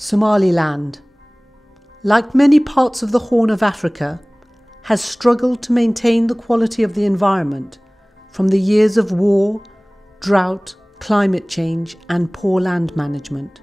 Somaliland, like many parts of the Horn of Africa, has struggled to maintain the quality of the environment from the years of war, drought, climate change, and poor land management.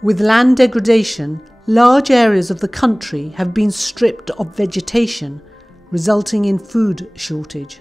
With land degradation, large areas of the country have been stripped of vegetation, resulting in food shortage.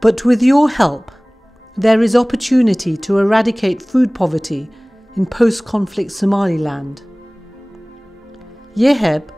But with your help, there is opportunity to eradicate food poverty in post conflict Somaliland. Yeheb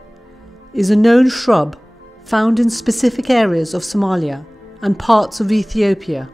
is a known shrub found in specific areas of Somalia and parts of Ethiopia.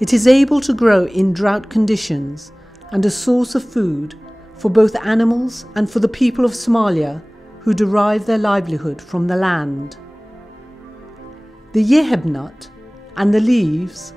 It is able to grow in drought conditions and a source of food for both animals and for the people of Somalia who derive their livelihood from the land. The Yeheb nut and the leaves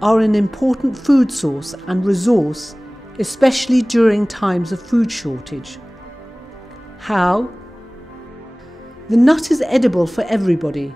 are an important food source and resource, especially during times of food shortage. How? The nut is edible for everybody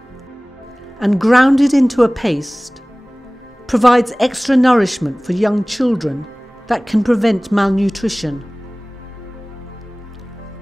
and grounded into a paste provides extra nourishment for young children that can prevent malnutrition.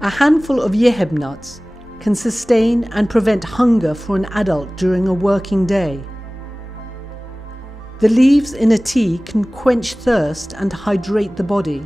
A handful of yeheb nuts can sustain and prevent hunger for an adult during a working day. The leaves in a tea can quench thirst and hydrate the body.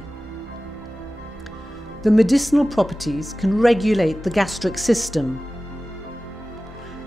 The medicinal properties can regulate the gastric system.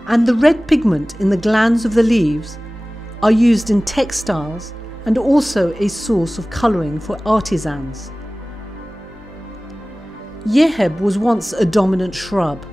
And the red pigment in the glands of the leaves are used in textiles and also a source of colouring for artisans. Yeheb was once a dominant shrub,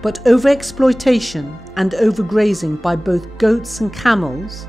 but overexploitation and overgrazing by both goats and camels,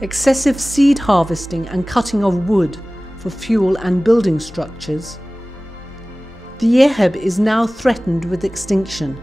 excessive seed harvesting and cutting of wood for fuel and building structures, the Yeheb is now threatened with extinction.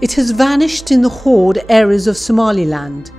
It has vanished in the Haud areas of Somaliland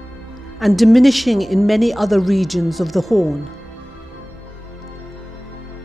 and diminishing in many other regions of the Horn.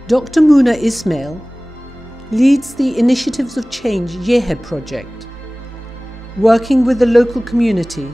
Dr. Muna Ismail leads the Initiatives of Change Yeheb project, working with the local community,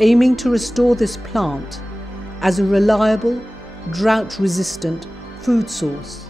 aiming to restore this plant as a reliable, drought resistant food source.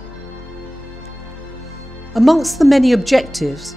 Amongst the many objectives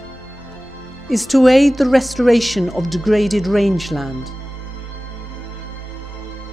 is to aid the restoration of degraded rangeland,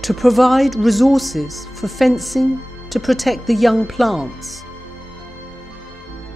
to provide resources for fencing to protect the young plants,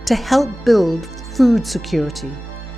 to help build food security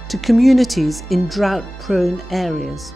to communities in drought prone areas,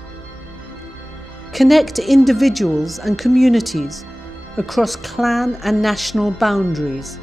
connect individuals and communities across clan and national boundaries,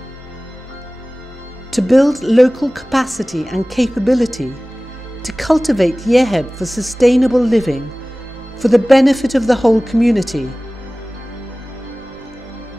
to build local capacity and capability to cultivate Yeheb for sustainable living for the benefit of the whole community.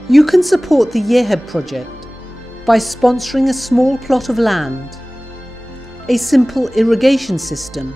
You can support the Yeheb project by sponsoring a small plot of land, a simple irrigation system,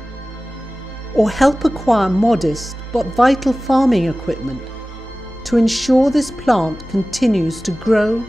or help acquire modest but vital farming equipment to ensure this plant continues to grow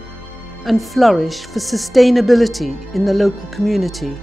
and flourish for sustainability in the local community.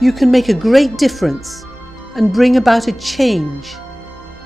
You can make a great difference and bring about a change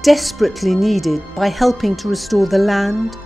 desperately needed by helping to restore the land,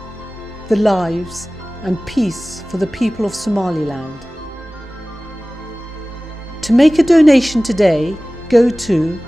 the lives, and peace for the people of Somaliland. To make a donation today, go to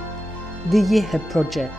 the Yeheb Project.